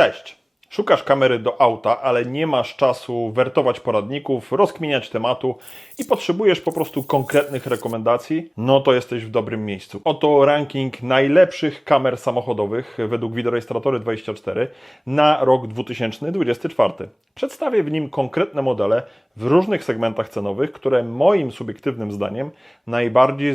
Cześć! Szukasz kamery do auta, ale nie masz czasu wertować poradników, rozkminiać tematu i potrzebujesz po prostu konkretnych rekomendacji? No to jesteś w dobrym miejscu. Oto ranking najlepszych kamer samochodowych według Videorejestratory 24 na rok 2024. Przedstawię w nim konkretne modele w różnych segmentach cenowych, które moim subiektywnym zdaniem najbardziej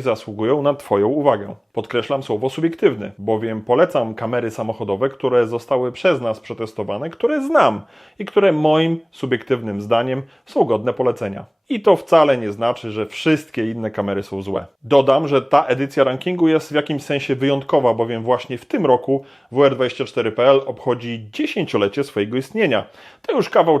zasługują na Twoją uwagę. Podkreślam słowo subiektywny, bowiem polecam kamery samochodowe, które zostały przez nas przetestowane, które znam i które moim subiektywnym zdaniem są godne polecenia. I to wcale nie znaczy, że wszystkie inne kamery są złe. Dodam, że ta edycja rankingu jest w jakimś sensie wyjątkowa, bowiem właśnie w tym roku WR24.pl obchodzi dziesięciolecie swojego istnienia. To już kawał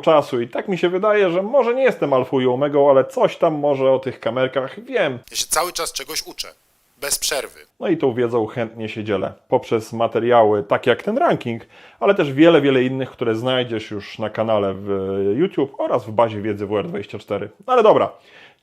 czasu i tak mi się wydaje, że może nie jestem alfą i omegą, ale coś tam może o tych kamerkach wiem. Ja się cały czas czegoś uczę. Bez przerwy. No i tą wiedzą chętnie się dzielę poprzez materiały takie jak ten ranking, ale też wiele, wiele innych, które znajdziesz już na kanale w YouTube oraz w bazie wiedzy WR24. No ale dobra,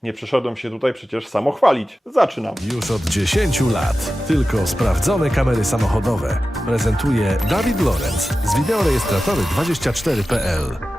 nie przyszedłem się tutaj przecież samo chwalić. Zaczynam. Już od 10 lat tylko sprawdzone kamery samochodowe prezentuje Dawid Lorenz z wideorejestratory 24.pl.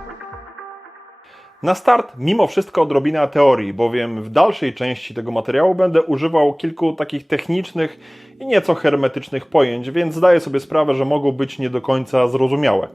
Na start, mimo wszystko, odrobina teorii, bowiem w dalszej części tego materiału będę używał kilku takich technicznych i nieco hermetycznych pojęć, więc zdaję sobie sprawę, że mogą być nie do końca zrozumiałe.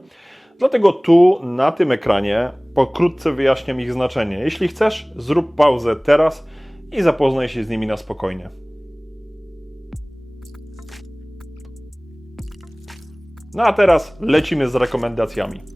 Dlatego tu, na tym ekranie, pokrótce wyjaśniam ich znaczenie. Jeśli chcesz, zrób pauzę teraz i zapoznaj się z nimi na spokojnie. No a teraz lecimy z rekomendacjami.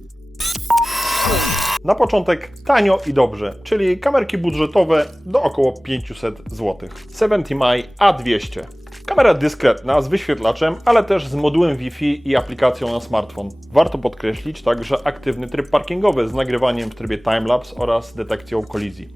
Na początek tanio i dobrze, czyli kamerki budżetowe do około 500 zł. 70mi A200. Kamera dyskretna z wyświetlaczem, ale też z modułem Wi-Fi i aplikacją na smartfon. Warto podkreślić także aktywny tryb parkingowy z nagrywaniem w trybie timelapse oraz detekcją kolizji.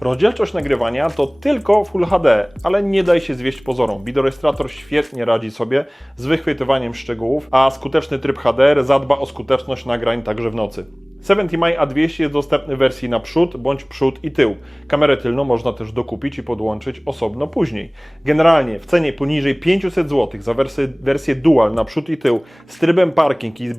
Rozdzielczość nagrywania to tylko Full HD, ale nie daj się zwieść pozorom. Videorejestrator świetnie radzi sobie z wychwytywaniem szczegółów, a skuteczny tryb HDR zadba o skuteczność nagrań także w nocy. 70mi A200 jest dostępny w wersji na przód bądź przód i tył. Kamerę tylną można też dokupić i podłączyć osobno później. Generalnie w cenie poniżej 500 zł za wersję, wersję dual na przód i tył z trybem parking i z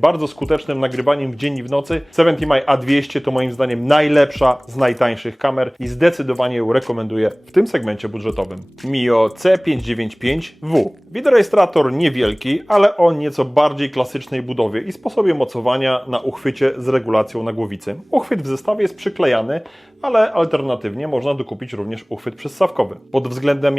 bardzo skutecznym nagrywaniem w dzień i w nocy 70mi A200 to moim zdaniem najlepsza z najtańszych kamer i zdecydowanie ją rekomenduję w tym segmencie budżetowym. Mio C595W. Wideorejestrator niewielki, ale o nieco bardziej klasycznej budowie i sposobie mocowania na uchwycie z regulacją na głowicy. Uchwyt w zestawie jest przyklejany, ale alternatywnie można dokupić również uchwyt przyssawkowy. Pod względem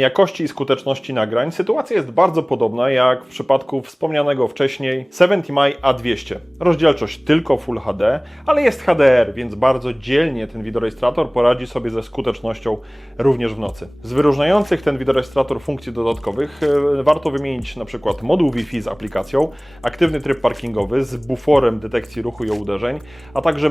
jakości i skuteczności nagrań sytuacja jest bardzo podobna jak w przypadku wspomnianego wcześniej 70mi A200. Rozdzielczość tylko Full HD, ale jest HDR, więc bardzo dzielnie ten wideorejestrator poradzi sobie ze skutecznością również w nocy. Z wyróżniających ten wideorejestrator funkcji dodatkowych e, warto wymienić przykład moduł Wi-Fi z aplikacją, aktywny tryb parkingowy z buforem detekcji ruchu i uderzeń, a także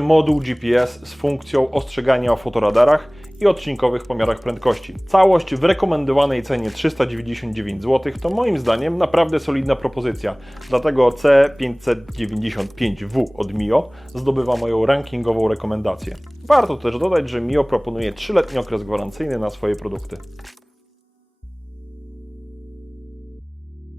moduł GPS z funkcją ostrzegania o fotoradarach i odcinkowych pomiarach prędkości. Całość w rekomendowanej cenie 399 zł to moim zdaniem naprawdę solidna propozycja. Dlatego C595W od Mio zdobywa moją rankingową rekomendację. Warto też dodać, że Mio proponuje 3-letni okres gwarancyjny na swoje produkty.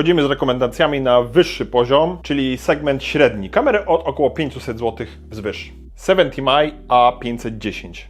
Wchodzimy z rekomendacjami na wyższy poziom, czyli segment średni. Kamery od około 500 zł wzwyż. 70mi A510.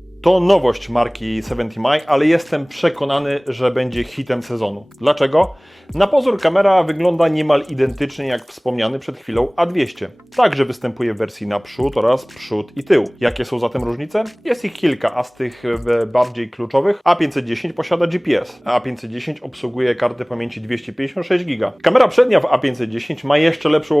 To nowość marki 70mi, ale jestem przekonany, że będzie hitem sezonu. Dlaczego? Na pozór kamera wygląda niemal identycznie jak wspomniany przed chwilą A200. Także występuje w wersji na przód oraz przód i tył. Jakie są zatem różnice? Jest ich kilka, a z tych e, bardziej kluczowych A510 posiada GPS, a A510 obsługuje kartę pamięci 256 GB. Kamera przednia w A510 ma jeszcze lepszą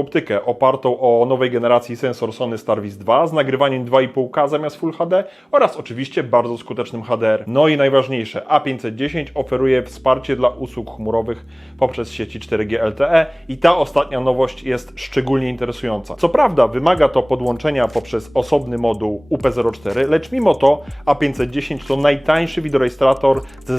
optykę, opartą o nowej generacji sensor Sony Starvis 2 z nagrywaniem 2,5K zamiast Full HD oraz oczywiście bardzo skutecznym HDR. No i najważniejsze, A510 oferuje wsparcie dla usług chmurowych poprzez sieci 4G LTE i ta ostatnia nowość jest szczególnie interesująca. Co prawda wymaga to podłączenia poprzez osobny moduł UP04, lecz mimo to A510 to najtańszy wideorejestrator ze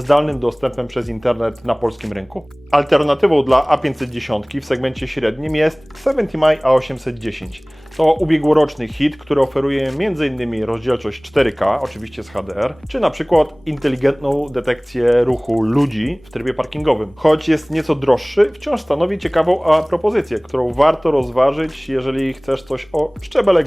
zdalnym dostępem przez internet na polskim rynku. Alternatywą dla A510 w segmencie średnim jest 70mi A810. To ubiegłoroczny hit, który oferuje m.in. rozdzielczość 4K, oczywiście przez HDR, czy na przykład inteligentną detekcję ruchu ludzi w trybie parkingowym. Choć jest nieco droższy, wciąż stanowi ciekawą a propozycję, którą warto rozważyć, jeżeli chcesz coś o szczebelek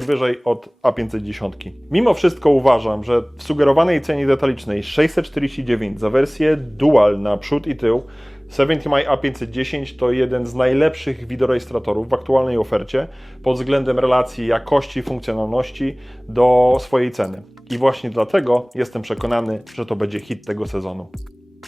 wyżej od A510. Mimo wszystko uważam, że w sugerowanej cenie detalicznej 649 za wersję dual na przód i tył 70mi A510 to jeden z najlepszych wideorejestratorów w aktualnej ofercie pod względem relacji jakości funkcjonalności do swojej ceny. I właśnie dlatego jestem przekonany, że to będzie hit tego sezonu.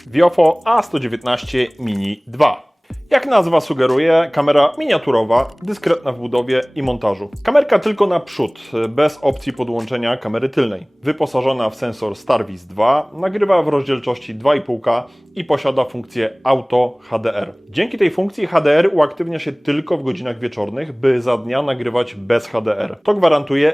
Viofo A119 Mini 2. Jak nazwa sugeruje, kamera miniaturowa, dyskretna w budowie i montażu. Kamerka tylko na przód, bez opcji podłączenia kamery tylnej. Wyposażona w sensor Starvis 2, nagrywa w rozdzielczości 2,5K i posiada funkcję Auto HDR. Dzięki tej funkcji HDR uaktywnia się tylko w godzinach wieczornych, by za dnia nagrywać bez HDR. To gwarantuje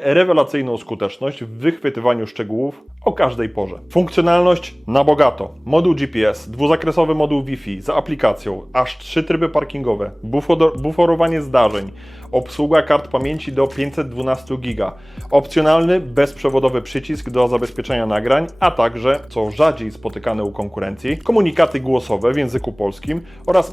rewelacyjną skuteczność w wychwytywaniu szczegółów o każdej porze. Funkcjonalność na bogato. Moduł GPS, dwuzakresowy moduł Wi-Fi za aplikacją, aż trzy tryby parkingowe, bufor- buforowanie zdarzeń, obsługa kart pamięci do 512 GB, opcjonalny bezprzewodowy przycisk do zabezpieczenia nagrań, a także, co rzadziej spotykane u konkurencji, komunikaty głosowe w języku polskim oraz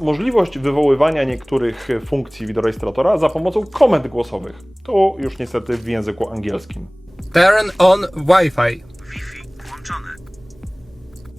możliwość wywoływania niektórych funkcji wideorejestratora za pomocą komend głosowych. To już niestety w języku angielskim. Turn on Wi-Fi.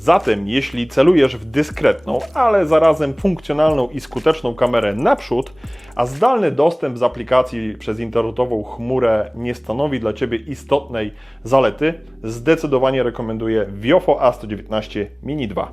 Zatem, jeśli celujesz w dyskretną, ale zarazem funkcjonalną i skuteczną kamerę naprzód, a zdalny dostęp z aplikacji przez internetową chmurę nie stanowi dla Ciebie istotnej zalety, zdecydowanie rekomenduję Viofo A119 Mini 2.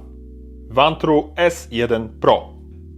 Vantru S1 Pro.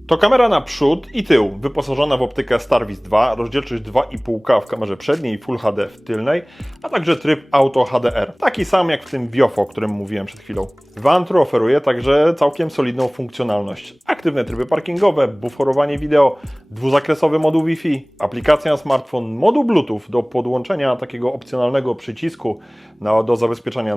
To kamera na przód i tył, wyposażona w optykę Starvis 2, rozdzielczość 2,5K w kamerze przedniej i Full HD w tylnej, a także tryb Auto HDR, taki sam jak w tym Viofo, o którym mówiłem przed chwilą. Vantru oferuje także całkiem solidną funkcjonalność. Aktywne tryby parkingowe, buforowanie wideo, dwuzakresowy moduł Wi-Fi, aplikacja na smartfon, moduł Bluetooth do podłączenia takiego opcjonalnego przycisku na, do zabezpieczania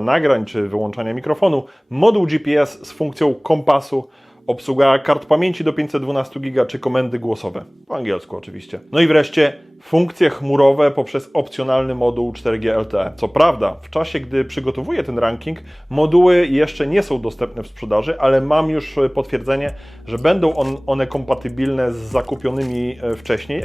nagrań czy wyłączania mikrofonu, moduł GPS z funkcją kompasu, obsługa kart pamięci do 512 GB czy komendy głosowe. Po angielsku oczywiście. No i wreszcie funkcje chmurowe poprzez opcjonalny moduł 4G LTE. Co prawda, w czasie gdy przygotowuję ten ranking, moduły jeszcze nie są dostępne w sprzedaży, ale mam już potwierdzenie, że będą on, one kompatybilne z zakupionymi e, wcześniej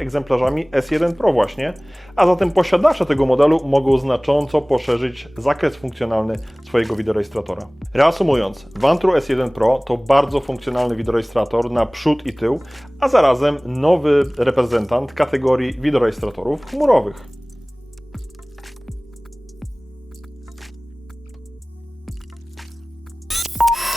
egzemplarzami S1 Pro właśnie, a zatem posiadacze tego modelu mogą znacząco poszerzyć zakres funkcjonalny swojego wideorejestratora. Reasumując, Vantru S1 Pro to bardzo funkcjonalny wideorejestrator na przód i tył, a zarazem nowy reprezentant kategorii wideorejestratorów chmurowych.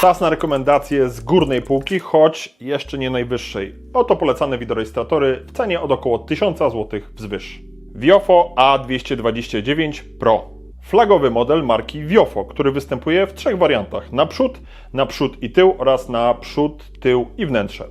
Czas na rekomendacje z górnej półki, choć jeszcze nie najwyższej. Oto polecane wideorejestratory w cenie od około 1000 zł wzwyż. Viofo A229 Pro. Flagowy model marki Viofo, który występuje w trzech wariantach: naprzód, naprzód i tył oraz naprzód, tył i wnętrze.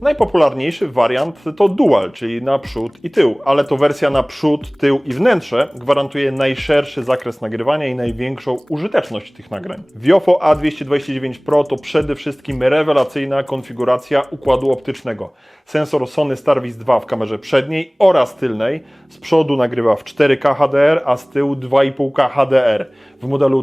Najpopularniejszy wariant to dual, czyli naprzód i tył, ale to wersja naprzód, tył i wnętrze gwarantuje najszerszy zakres nagrywania i największą użyteczność tych nagrań. Viofo A229 Pro to przede wszystkim rewelacyjna konfiguracja układu optycznego. Sensor Sony Starvis 2 w kamerze przedniej oraz tylnej. Z przodu nagrywa w 4K HDR, a z tyłu 2,5K HDR. W modelu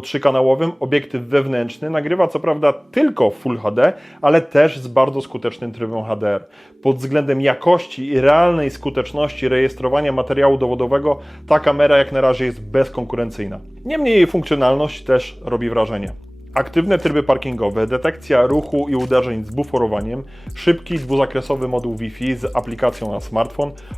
trzykanałowym obiektyw wewnętrzny nagrywa co prawda tylko w Full HD, ale też z bardzo skutecznym trybem HDR. Pod względem jakości i realnej skuteczności rejestrowania materiału dowodowego ta kamera jak na razie jest bezkonkurencyjna. Niemniej jej funkcjonalność też robi wrażenie. Aktywne tryby parkingowe, detekcja ruchu i uderzeń z buforowaniem, szybki dwuzakresowy moduł Wi-Fi z aplikacją na smartfon,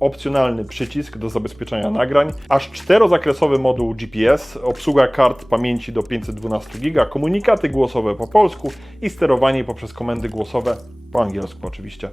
opcjonalny przycisk do zabezpieczenia nagrań, aż czterozakresowy moduł GPS, obsługa kart pamięci do 512 GB, komunikaty głosowe po polsku i sterowanie poprzez komendy głosowe po angielsku oczywiście.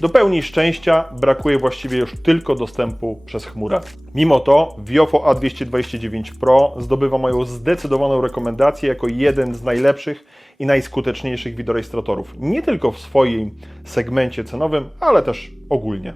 Do pełni szczęścia brakuje właściwie już tylko dostępu przez chmurę. Mimo to Viofo A229 Pro zdobywa moją zdecydowaną rekomendację jako jeden z najlepszych i najskuteczniejszych wideorejestratorów. Nie tylko w swoim segmencie cenowym, ale też ogólnie.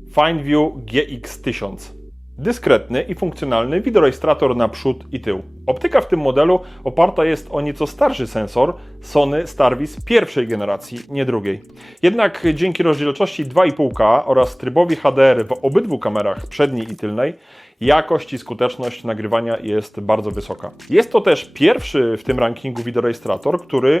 FineView GX1000 Dyskretny i funkcjonalny wideorejestrator na przód i tył. Optyka w tym modelu oparta jest o nieco starszy sensor Sony Starvis pierwszej generacji, nie drugiej. Jednak dzięki rozdzielczości 2,5K oraz trybowi HDR w obydwu kamerach przedniej i tylnej Jakość i skuteczność nagrywania jest bardzo wysoka. Jest to też pierwszy w tym rankingu wideorejestrator, który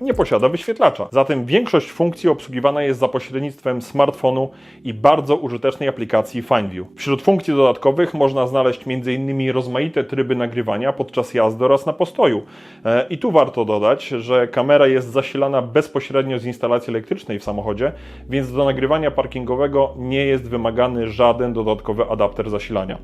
nie posiada wyświetlacza. Zatem większość funkcji obsługiwana jest za pośrednictwem smartfonu i bardzo użytecznej aplikacji FineView. Wśród funkcji dodatkowych można znaleźć m.in. rozmaite tryby nagrywania podczas jazdy oraz na postoju. E, I tu warto dodać, że kamera jest zasilana bezpośrednio z instalacji elektrycznej w samochodzie, więc do nagrywania parkingowego nie jest wymagany żaden dodatkowy adapter zasilania.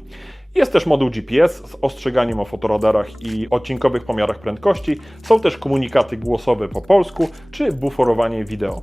Jest też moduł GPS z ostrzeganiem o fotoradarach i odcinkowych pomiarach prędkości. Są też komunikaty głosowe po polsku czy buforowanie wideo.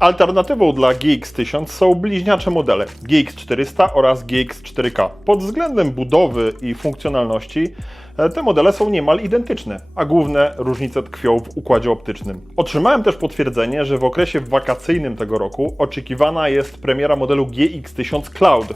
Alternatywą dla GX1000 są bliźniacze modele GX400 oraz GX4K. Pod względem budowy i funkcjonalności e, te modele są niemal identyczne, a główne różnice tkwią w układzie optycznym. Otrzymałem też potwierdzenie, że w okresie wakacyjnym tego roku oczekiwana jest premiera modelu GX1000 Cloud.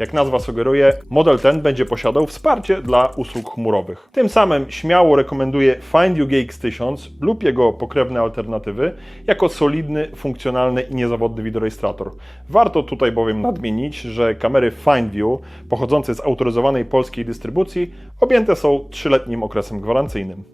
Jak nazwa sugeruje, model ten będzie posiadał wsparcie dla usług chmurowych. Tym samym śmiało rekomenduję FindU GX1000 lub jego pokrewne alternatywy jako solidny, funkcjonalny i niezawodny wideorejestrator. Warto tutaj bowiem nadmienić, że kamery FindView pochodzące z autoryzowanej polskiej dystrybucji objęte są 3-letnim okresem gwarancyjnym.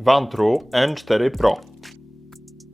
Vantru N4 Pro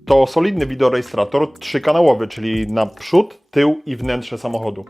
to solidny wideorejestrator trzykanałowy, czyli na przód, tył i wnętrze samochodu.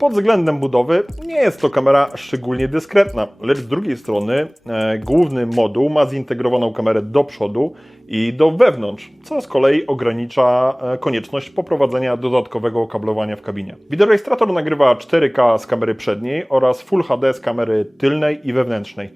Pod względem budowy nie jest to kamera szczególnie dyskretna, lecz z drugiej strony e, główny moduł ma zintegrowaną kamerę do przodu i do wewnątrz, co z kolei ogranicza e, konieczność poprowadzenia dodatkowego okablowania w kabinie. Wideorejestrator nagrywa 4K z kamery przedniej oraz Full HD z kamery tylnej i wewnętrznej.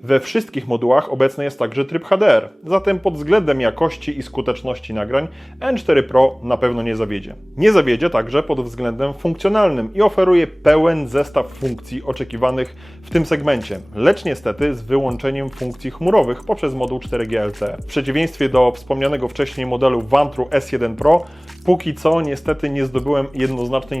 We wszystkich modułach obecny jest także tryb HDR, zatem pod względem jakości i skuteczności nagrań N4 Pro na pewno nie zawiedzie. Nie zawiedzie także pod względem funkcjonalnym i oferuje pełen zestaw funkcji oczekiwanych w tym segmencie, lecz niestety z wyłączeniem funkcji chmurowych poprzez moduł 4G LTE. W przeciwieństwie do wspomnianego wcześniej modelu Vantru S1 Pro, póki co niestety nie zdobyłem jednoznacznej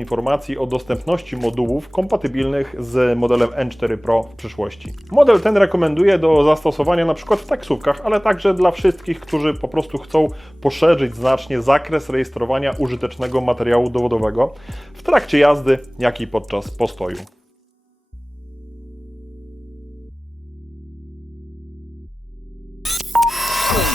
informacji o dostępności modułów kompatybilnych z modelem N4 Pro w przyszłości. Model ten rekomenduję do zastosowania przykład w taksówkach, ale także dla wszystkich, którzy po prostu chcą poszerzyć znacznie zakres rejestrowania użytecznego materiału dowodowego w trakcie jazdy, jak i podczas postoju.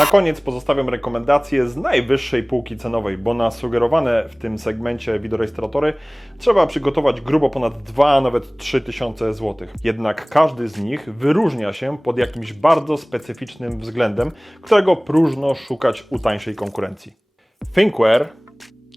Na koniec pozostawiam rekomendacje z najwyższej półki cenowej, bo na sugerowane w tym segmencie wideorejestratory trzeba przygotować grubo ponad 2, a nawet 3 tysiące złotych. Jednak każdy z nich wyróżnia się pod jakimś bardzo specyficznym względem, którego próżno szukać u tańszej konkurencji. Thinkware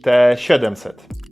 T700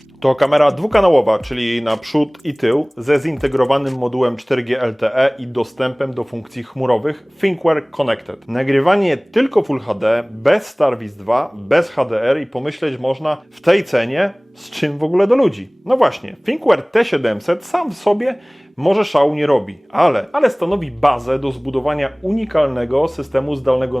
to kamera dwukanałowa, czyli na przód i tył, ze zintegrowanym modułem 4G LTE i dostępem do funkcji chmurowych Thinkware Connected. Nagrywanie tylko Full HD, bez Starvis 2, bez HDR i pomyśleć można w tej cenie, z czym w ogóle do ludzi. No właśnie, Thinkware T700 sam w sobie może szału nie robi, ale, ale stanowi bazę do zbudowania unikalnego systemu zdalnego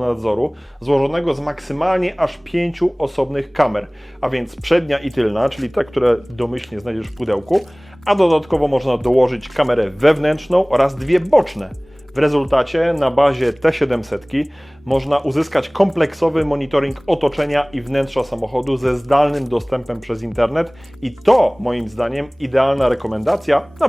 nadzoru, złożonego z maksymalnie aż pięciu osobnych kamer, a więc przednia i tylna, czyli te, które domyślnie znajdziesz w pudełku, a dodatkowo można dołożyć kamerę wewnętrzną oraz dwie boczne. W rezultacie na bazie T700 można uzyskać kompleksowy monitoring otoczenia i wnętrza samochodu ze zdalnym dostępem przez internet i to moim zdaniem idealna rekomendacja na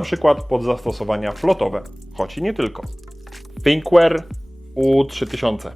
przykład pod zastosowania flotowe, choć i nie tylko. Thinkware U3000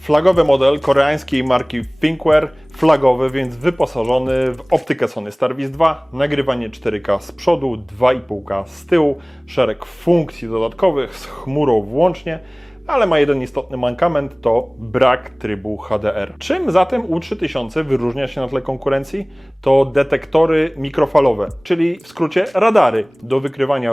Flagowy model koreańskiej marki Thinkware, flagowy, więc wyposażony w optykę Sony Starvis 2, nagrywanie 4K z przodu, 2,5K z tyłu, szereg funkcji dodatkowych z chmurą włącznie, ale ma jeden istotny mankament, to brak trybu HDR. Czym zatem U3000 wyróżnia się na tle konkurencji? To detektory mikrofalowe, czyli w skrócie radary do wykrywania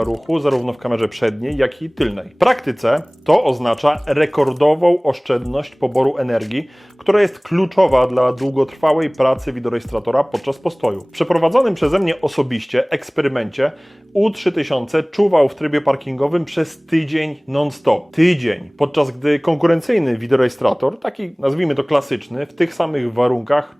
ruchu zarówno w kamerze przedniej, jak i tylnej. W praktyce to oznacza rekordową oszczędność poboru energii, która jest kluczowa dla długotrwałej pracy wideorejestratora podczas postoju. W przeprowadzonym przeze mnie osobiście eksperymencie U3000 czuwał w trybie parkingowym przez tydzień non-stop. Tydzień! Podczas gdy konkurencyjny wideorejestrator, taki nazwijmy to klasyczny, w tych samych warunkach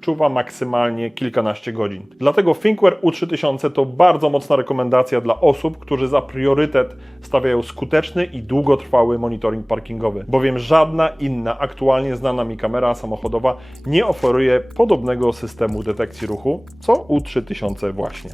czuwa maksymalnie kilkanaście godzin. Dlatego Thinkware U3000 to bardzo mocna rekomendacja dla osób, którzy za priorytet stawiają skuteczny i długotrwały monitoring parkingowy, bowiem żadna inna aktualnie znana mi kamera samochodowa nie oferuje podobnego systemu detekcji ruchu, co U3000 właśnie.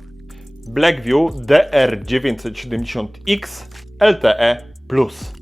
Blackview DR970X LTE Plus.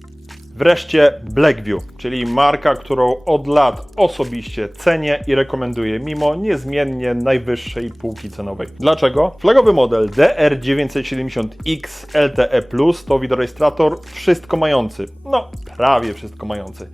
Wreszcie Blackview, czyli marka, którą od lat osobiście cenię i rekomenduję mimo niezmiennie najwyższej półki cenowej. Dlaczego? Flagowy model DR970X LTE Plus to wideorejestrator wszystko mający. No, prawie wszystko mający.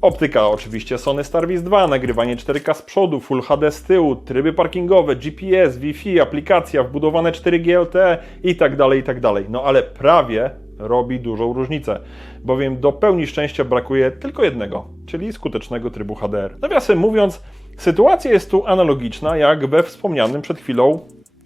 Optyka oczywiście Sony Starvis 2, nagrywanie 4K z przodu, Full HD z tyłu, tryby parkingowe, GPS, Wi-Fi, aplikacja, wbudowane 4G LTE i tak dalej, i tak dalej. No ale prawie robi dużą różnicę, bowiem do pełni szczęścia brakuje tylko jednego, czyli skutecznego trybu HDR. Nawiasem mówiąc, sytuacja jest tu analogiczna jak we wspomnianym przed chwilą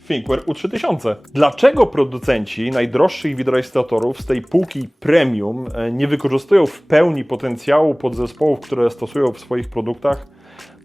ThinkWare U3000. Dlaczego producenci najdroższych wideorejestratorów z tej półki premium e, nie wykorzystują w pełni potencjału podzespołów, które stosują w swoich produktach?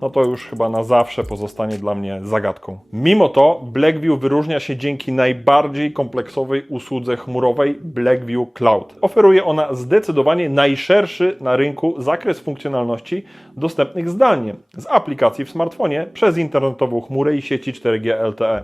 No to już chyba na zawsze pozostanie dla mnie zagadką. Mimo to Blackview wyróżnia się dzięki najbardziej kompleksowej usłudze chmurowej Blackview Cloud. Oferuje ona zdecydowanie najszerszy na rynku zakres funkcjonalności dostępnych zdalnie z aplikacji w smartfonie przez internetową chmurę i sieci 4G LTE.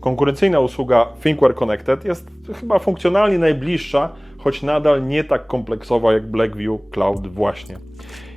Konkurencyjna usługa ThinkWare Connected jest chyba funkcjonalnie najbliższa, choć nadal nie tak kompleksowa jak Blackview Cloud właśnie.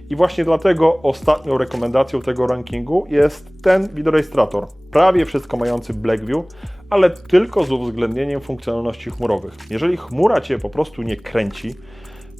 I właśnie dlatego ostatnią rekomendacją tego rankingu jest ten wideorejestrator. Prawie wszystko mający Blackview, ale tylko z uwzględnieniem funkcjonalności chmurowych. Jeżeli chmura Cię po prostu nie kręci,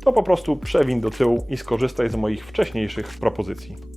to po prostu przewin do tyłu i skorzystaj z moich wcześniejszych propozycji.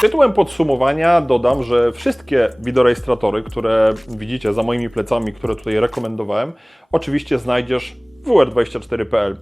Tytułem podsumowania dodam, że wszystkie wideorejestratory, które widzicie za moimi plecami, które tutaj rekomendowałem, oczywiście znajdziesz w wr24.pl.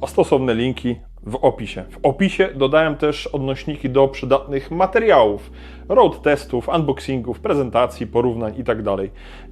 A Stosowne linki w opisie. W opisie dodałem też odnośniki do przydatnych materiałów, road testów, unboxingów, prezentacji, porównań itd.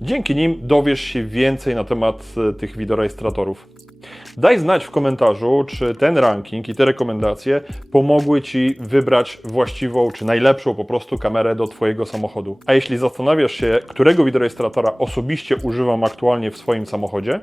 Dzięki nim dowiesz się więcej na temat e, tych wideorejestratorów. Daj znać w komentarzu, czy ten ranking i te rekomendacje pomogły Ci wybrać właściwą, czy najlepszą po prostu kamerę do Twojego samochodu. A jeśli zastanawiasz się, którego wideorejestratora osobiście używam aktualnie w swoim samochodzie,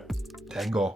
Tego.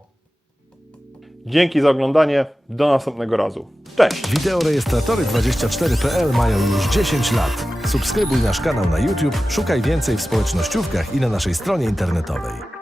dzięki za oglądanie, do następnego razu. Cześć! Wideorejestratory24.pl mają już 10 lat. Subskrybuj nasz kanał na YouTube, szukaj więcej w społecznościówkach i na naszej stronie internetowej.